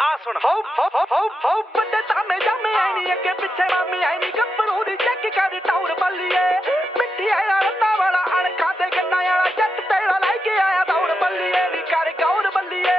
ਆ ਸੁਣ ਹੋ ਹੋ ਹੋ ਹੋ ਹੋ ਵੱਡੇ ਤਾਮੇ ਜਾਮੇ ਆਈ ਨਹੀਂ ਅੱਗੇ ਪਿੱਛੇ ਮਾਮੀ ਆਈ ਨਹੀਂ ਗੱਭਰੂ ਦੀ ਚੈੱਕ ਕਰ ਟੌਰ ਬੱਲੀਏ ਮਿੱਟੀ ਆਇਆ ਰੱਤਾ ਵਾਲਾ ਅਣਖਾਂ ਤੇ ਗੰਨਾ ਵਾਲਾ ਜੱਟ ਤੇੜਾ ਲੈ ਕੇ ਆਇਆ ਦੌੜ ਬੱਲੀਏ ਨੀ ਕਰ ਗੌਰ ਬੱਲੀਏ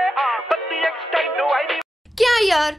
ਬੱਤੀ ਐਕਸਟੈਂਡ ਆਈ ਨਹੀਂ क्या यार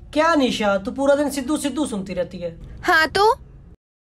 क्या निशा तू पूरा दिन सिद्धू सिद्धू सुनती रहती है हाँ तो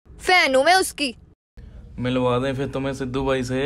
फैन हूं मैं उसकी मिलवा दें फिर तुम्हें सिद्धू भाई से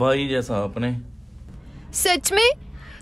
भाई जैसा अपने सच में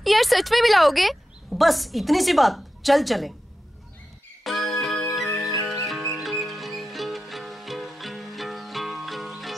यार सच में मिलाओगे बस इतनी सी बात चल चले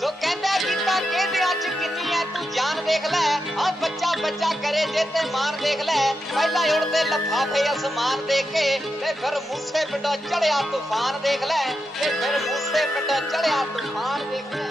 ਸੋ ਕਹਿੰਦਾ ਕੀਤਾ ਕਿਹਦੇ ਚ ਕਿੰਨੀ ਐ ਤੂੰ ਜਾਨ ਦੇਖ ਲੈ ਆ ਬੱਚਾ ਬੱਚਾ ਕਰੇ ਜੇ ਤੇ ਮਾਨ ਦੇਖ ਲੈ ਪਹਿਲਾਂ ਉੜਦੇ ਲਫਾਫੇ ਅਸਮਾਨ ਦੇਖ ਕੇ ਤੇ ਫਿਰ ਮੂਸੇ ਪਿੰਡੋਂ ਚੜਿਆ ਤੂਫਾਨ ਦੇਖ ਲੈ ਤੇ ਫਿਰ ਮੂਸੇ ਪਿੰਡੋਂ ਚੜਿਆ ਤੂਫਾਨ ਦੇਖ ਲੈ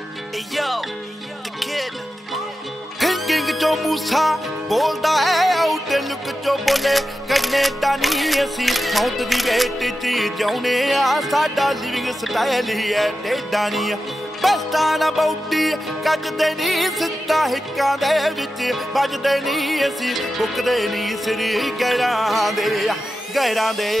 ਥਿੰਕਿੰਗ ਚੋਂ ਮੂਸਾ ਬੋਲਦਾ ਹੈ ਆਊਟ ਲੁੱਕ ਚੋਂ ਬੋਲੇ। ਕਰਨੇ ਤਾਂ ਨਹੀਂ ਅਸੀਂ ਮੌਤ ਦੀ ਵੇਟ 'ਚ ਜਾਉਨੇ ਆ। ਸਾਡਾ ਲਿਵਿੰਗ ਸਟਾਈਲ ਹੀ ਹੈ ਟੇਡਾ ਨਹੀਂ ਬਸਤਾ ਨਾ ਬੌਡੀ ਕੱਜਦੇ ਨਹੀਂ ਸਿੱਧਾ ਹਿੱਕਾਂ ਦੇ ਵਿੱਚ। ਵੱਜਦੇ ਨਹੀਂ ਅਸੀਂ ਬੁੱਕਦੇ ਨਹੀਂ ਸਰੀ ਗੈਰਾਂ ਦੇ ਗੈਰਾਂ ਦੇ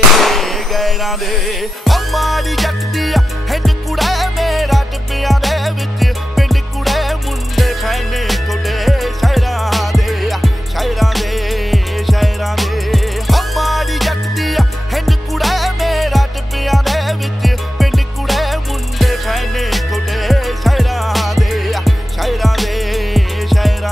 ਗੈਰਾਂ ਦੇ। ਹਮਾਰੀ ਜੱਟ ਦੀ ਹਿੰਡ ਕੁੜਾ ਮੇਰਾ ਟਿੱਬਿਆਂ ਦੇ ਵਿੱਚ। ਪਿੰਡ ਕੁੜੇ ਮੁੰਡੇ ਫੈਨੇ ਤੁਹਾਡੇ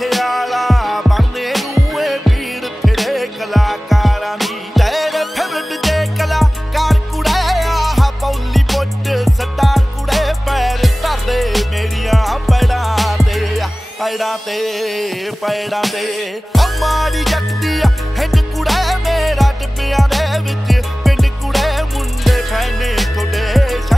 ਵੀ ਮੂਸੇ ਨੂੰ ਏ ਪੀਰ ਫਿਰੇ ਕਲਾਕਾਰਾਂ ਦੀ। ਤੇਰੇ ਫੇਵਰਟ ਜੇ ਕਲਾਕਾਰ ਕੁੜੇ, ਆਹ ਪੌਲੀ ਪੁੱਟ ਸਟਾਰ ਕੁੜੇ, ਪੈਰ ਧਰਦੇ ਮੇਰੀਆਂ ਪੈੜਾਂ ਤੇ। ਪੈੜਾਂ ਤੇ ਪੈੜਾਂ ਤੇ। ਹਮਾਰੀ ਜੱਟ ਦੀ ਹਿੰਡ ਕੁੜੇ, ਮੇਰਾ ਟਿੱਬਿਆਂ ਦੇ ਵਿੱਚ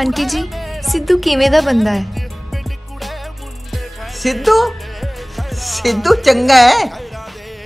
ਆਂਟੀ ਜੀ ਸਿੱਧੂ ਕਿਵੇਂ ਦਾ ਬੰਦਾ ਹੈ? ਸਿੱਧੂ? ਸਿੱਧੂ ਚੰਗਾ ਹੈ।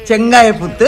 ਚੰਗਾ ਹੈ ਪੁੱਤ।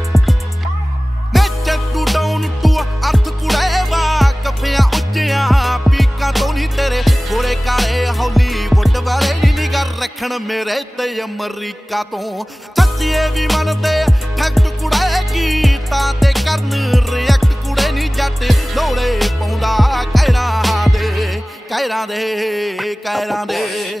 ਰੱਖਣ ਮੇਰੇ ਤੇ ਅਮਰੀਕਾ ਤੋਂ। ਸੱਚੀਏ ਵੀ ਮੰਨਦੇ ਫੈਕਟ ਕੁੜੇ ਗੀਤਾਂ ਤੇ ਕਰਨ ਰਿਐਕਟ ਕੁੜੇ ਨਹੀਂ ਜੱਟ, ਲੋੜੇ ਪਾਉਂਦਾ, ਕਹਿਰਾਂ ਦੇ ਕਹਿਰਾਂ ਦੇ ਕਹਿਰਾਂ ਦੇ।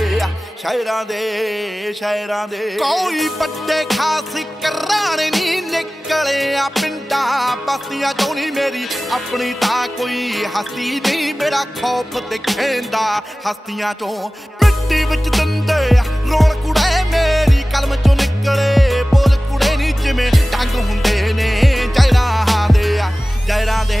ਦੇ ਸ਼ਹਿਰਾਂ ਦੇ। ਕੋਈ ਵੱਡੇ ਖਾਸ ਕਰਾਣੇ ਨਹੀਂ ਨਿਕਲਿਆ। ਪਿੰਡਾਂ ਬਸਤੀਆਂ ਚੋਂ ਨਹੀਂ ਮੇਰੀ ਆਪਣੀ ਤਾਂ ਕੋਈ ਹਸਤੀ ਨਹੀਂ। ਮੇਰਾ ਖੌਫ ਦਿਖੇਂਦਾ ਹਸਤੀਆਂ ਚੋਂ। ਮਿੱਟੀ ਵਿੱਚ ਦੰਦੇ ਰੋਲ ਕੁੜੇ ਮੇਰੀ। ਕਲਮ ਚੋਂ ਨਿਕਲੇ ਬੋਲ ਕੁੜੇ ਨਹੀਂ ਜਿਵੇਂ ਟੰਗ ਹੁੰਦੇ ਨੇ। ਜੈਰਾਂ ਦੇ ਜੈਰਾਂ ਦੇ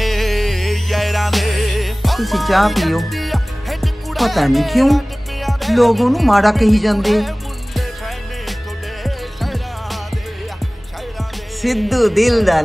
ਜੈਰਾਂ ਦੇ। ਤੁਸੀਂ ਚਾਹ ਪੀਓ। ਪਤਾ ਨਹੀਂ ਕਿਉਂ ਲੋਕ ਉਹਨੂੰ ਮਾੜਾ ਕਹੀ ਜਾਂਦੇ। ਸਿੱਧੂ ਦਿਲ ਦਾ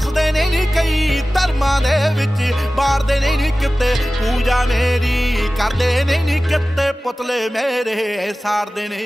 ਦੱਸਦੇ ਨੇ ਨਹੀਂ ਕਈ ਧਰਮਾਂ ਦੇ ਵਿੱਚ ਮਾਰਦੇ ਨੇ ਨਹੀਂ ਕਿਤੇ ਪੂਜਾ ਮੇਰੀ ਕਰਦੇ ਨੇ ਨਹੀਂ ਕਿਤੇ ਪੁਤਲੇ ਮੇਰੇ ਸਾੜਦੇ ਨੇ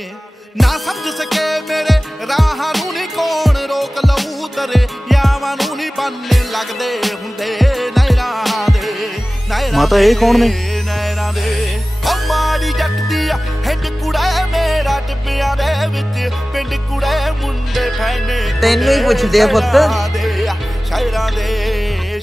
ਨਾ ਸਮਝ ਸਕੇ ਮੇਰੇ ਰਾਹਾਂ ਨੂੰ ਨਹੀਂ ਕੌਣ ਰੋਕ ਲਊ ਤਰੇ ਯਾਵਾਂ ਨੂੰ ਨਹੀਂ ਬੰਨੇ ਲੱਗਦੇ ਹੁੰਦੇ ਨਹਿਰਾਂ ਦੇ ਨਹਿਰਾਂ ਮਾਤਾ ਇਹ ਕੌਣ ਨੇ? ਦੇ, ਨਹਿਰਾਂ ਦੇ ਹਮਾਰੀ ਜੱਟ ਦੀ ਹਿੰਡ ਕੁੜਾ ਮੇਰਾ ਟਿੱਬਿਆਂ ਦੇ ਦੇ ਵਿੱਚ ਪਿੰਡ ਕੁੜੇ ਮੁੰਡੇ ਫੈਨੇ ਤੈਨੂੰ ਹੀ ਪੁੱਛਦੇ ਆ ਪੁੱਤ।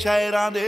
ਸ਼ਾਇਰਾਂ ਦੇ,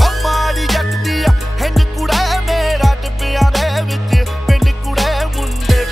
ਹਮਾਰੀ ਜੱਟ ਦੀ ਆ, ਹਿੰਡ ਕੁੜੇ ਮੇਰਾ ਟਿੱਬਿਆਂ ਦੇ ਵਿੱਚ। ਪਿੰਡ ਕੁੜੇ ਮੁੰਡੇ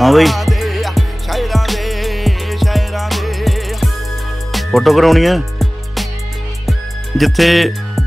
ਹਾਂ ਬਈ। ਸ਼ਾਇਰਾਂ ਦੇ ਸ਼ਾਇਰਾਂ ਦੇ ਸ਼ਾਇਰਾਂ ਦੇ। ਫੋਟੋ ਕਰਾਉਣੀ ਹੈ ਜਿੱਥੇ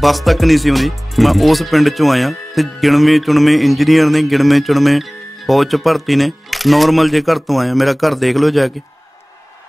ਬੱਸ ਤੱਕ ਨਹੀਂ ਸੀ ਆਉਂਦੀ ਮੈਂ ਉਸ ਪਿੰਡ ਚੋਂ ਆਇਆ ਤੇ ਗਿਣਵੇਂ ਚੁਣਵੇਂ ਇੰਜੀਨੀਅਰ ਨੇ ਗਿਣਵੇਂ ਚੁਣਵੇਂ ਫੌਜ ਚ ਭਰਤੀ ਨੇ। ਨਾਰਮਲ ਜੇ ਘਰ ਤੋਂ ਆਇਆ ਮੇਰਾ ਘਰ ਦੇਖ ਲਓ ਜਾ ਕੇ।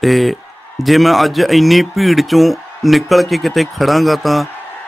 ਤੇ ਜੇ ਮੈਂ ਅੱਜ ਇੰਨੀ ਭੀੜ ਚੋਂ ਨਿਕਲ ਕੇ ਕਿਤੇ ਖੜਾਂਗਾ ਤਾਂ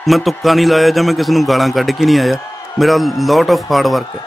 ਮੈਂ ਤੁੱਕਾ ਨਹੀਂ ਲਾਇਆ ਜਾਂ ਮੈਂ ਕਿਸੇ ਨੂੰ ਗਾਲਾਂ ਕੱਢ ਕੇ ਨਹੀਂ ਆਇਆ। ਮੇਰਾ ਲੋਟ ਆਫ ਹਾਰਡ ਵਰਕ ਹੈ।